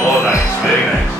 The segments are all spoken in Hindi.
Oh, nice, very nice.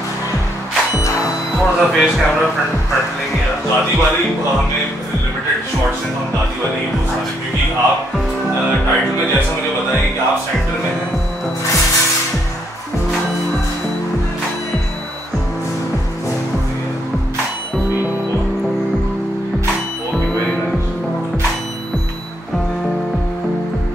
थोड़ा सा फेस कैमरा फ्रंट फ्रंट लेंगे यार दादी वाली हमने लिमिटेड शॉट्स हैं हम दादी वाले ही सारे क्योंकि आप टाइटल में जैसा मुझे बताएँगे कि आप सेंटर में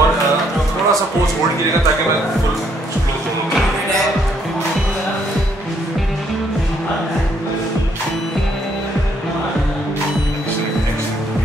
और थोड़ा सा पोज होल्ड कीजिएगा ताकि मैं फुल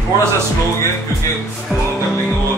थोड़ा सा स्लो हो गया, क्योंकि कर लेंगे वो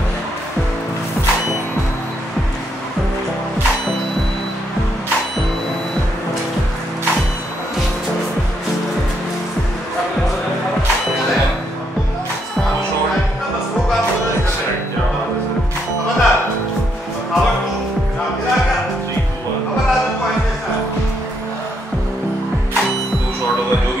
어, 여기